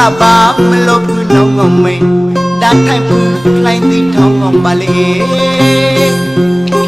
တာပါမလို့ဘူးနောင်းအောင်မေဒါထိုင်ဘူးခိုင်းသည်ထောင်းအောင်ပါလေ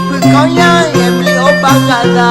ဘူးကောင်းရရဲ့မလီဩပါကသာ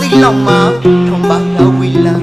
သီလောက်မှာထုံပါကဝီလာ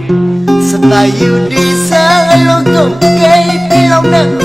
စတာယူဒီဆာလုံးကုန်ကဲပြီလောက်နဲ့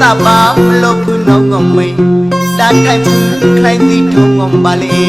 ဩတာပါမလို့ဘူးနောင်းအောင်မေဒါထိုင်ဘူးခိုင်းသည်ထုံအောင်ပါလေ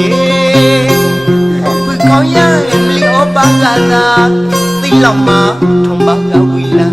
ဘူးကောင်းရရဲ့မလီဩပါကသာသီလောက်မှာထုံပါကဝီလာ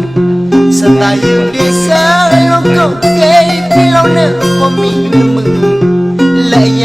စတာယူဒီဆာလုံးကုန်ကဲပြီလောက်နဲ့အမီယူမှုလဲရ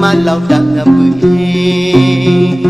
မလောက်တာကဘူးนั่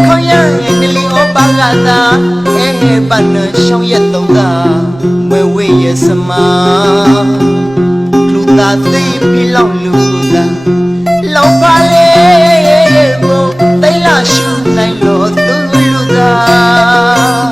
လက်ခေါရရဲ့နလီဩပါကသာအဲပန်ရှောင်းရက်တော့သာမွေဝေရစမလူသားသိပြီလောက်လူသာလောက်ပါလေဘုတိတ်လာရှုနိုင်လို့သူလူသား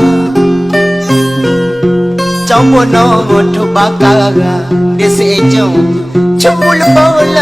ကျောင်းမနောထုတ်ပါကာကဒီစေကျုံချမူလပေါ်လ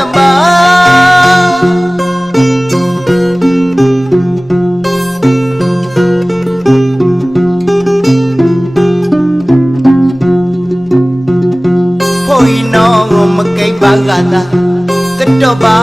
တော့ပါ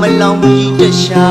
မလောင်ကြီးတရှာ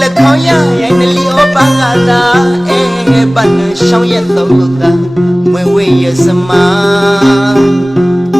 လက်ခေါရရဲ့နလီဩပါကတာအဲပတ်ရှောင်းရဲ့သုံးလို့တာမွေဝေရစမ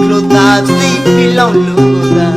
လူသားသိပြီလောက်လူတာ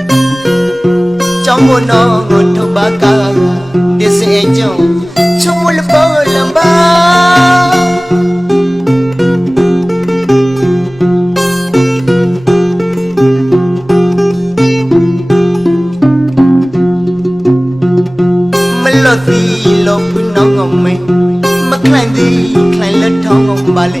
thong bali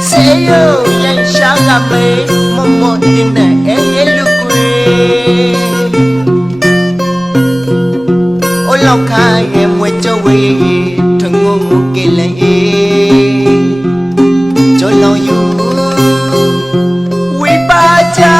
Seyo yang shagame Momotine elukwe Olokai emwechowe Tungungu kile Cholo yu Wipacha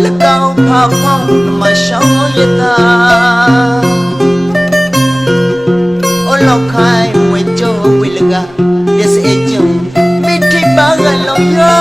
Lekau papong Masyong yata Olokai juga Yes inyo Miti bangalo yo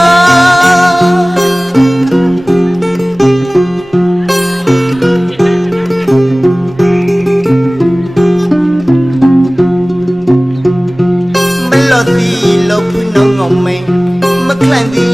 Melodi lo puno ngome Maklan di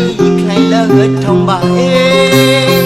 klan la gat thong ba e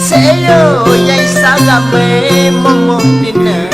Seyo yai sa ga me mong mong dinner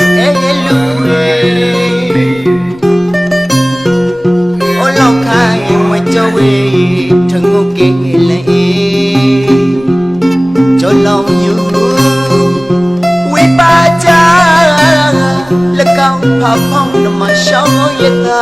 လကောင်းဖာဖောင်းနမရှောင်းရတာ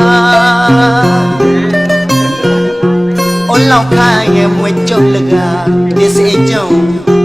အလောက်ခိုင်ရဲ့မွေကြုတ်လကဒီစေကြုံ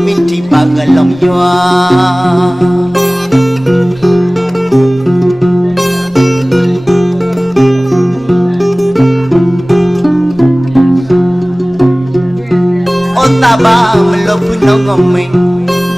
မင်းတီပါကလောင်ရွာအတာပါမလို့ဘူးနောင်းအောင်မင်း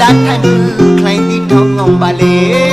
ဒါထိုင်ဘူးခိုင်းဒီထောင်းအောင်ပါလေ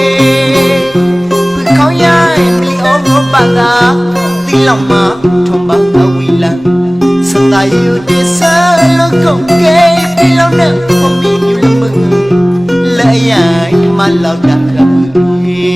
lama thomba awila satayo de sa lo kongke pilaw na paminyo lamang layay malaw na kamuhi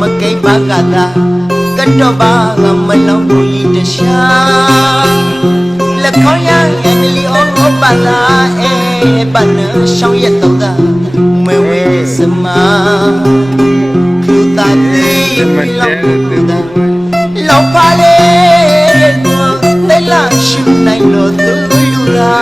mà cây ba ang malaw ko'y desya? လမလဲရမလောက်တာကဘူးဖိုးနောမကိတ်ပါကတာကတော့ပါမလောင်ဘူးတရှာလလက်ခေါင်းရရဲ့မီလီအောကိုပါလာအေးဘာနရှောင်းရတော့တာမဝေးစမသူတာတီမီလောကူတာလောက်ပါလေကိုတဲလာရှိနိုင်လို့သူလူရာ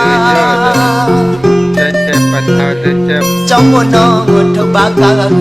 တက်တက်ပတ်သားတက်တက်ကျောင်းမနောကိုထုတ်ပါကားကား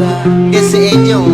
ဒီစေကြုံ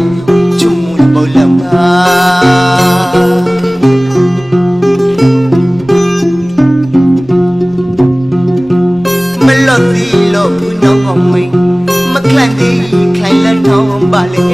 balik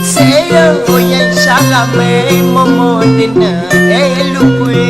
Sa'yo yan sa kami Mumunin na elukwi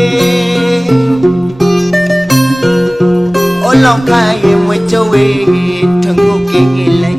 Olong kaya mo jawi Tango kikilay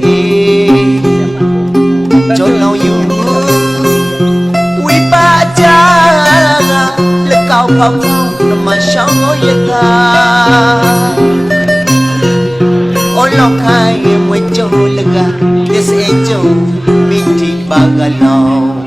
Cholaw yung Wipaja Lakaw ka mo Naman siyang uyata Wipaja lokai mwecho laga yes echo miti bagalaw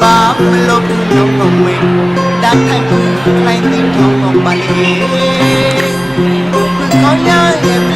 Ba lúc nóng hồng mình đã thành hai tiếng thông hồng bà lì cùng có nhau em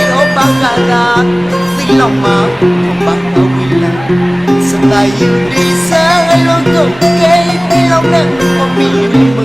ayulisa galunto kay pilawnang pamili mo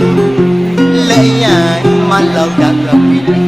layay malaw na kapili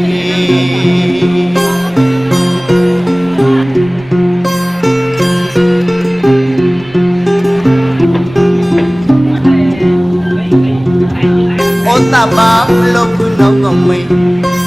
ta ba lo ku no ko mai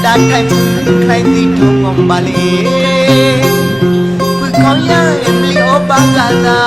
da thai phu khai ti tho ko ba le phu khong ya em li o ba ka da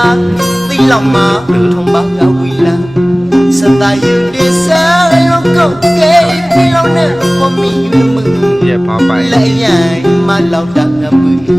quý lòng mà. Được thông báo đã quý là sợ ta yêu đi xa lấy lo cầu kê vì lòng nè có mi yêu mừng. Dạ, Lại nhảy mà lòng đã ngập bưởi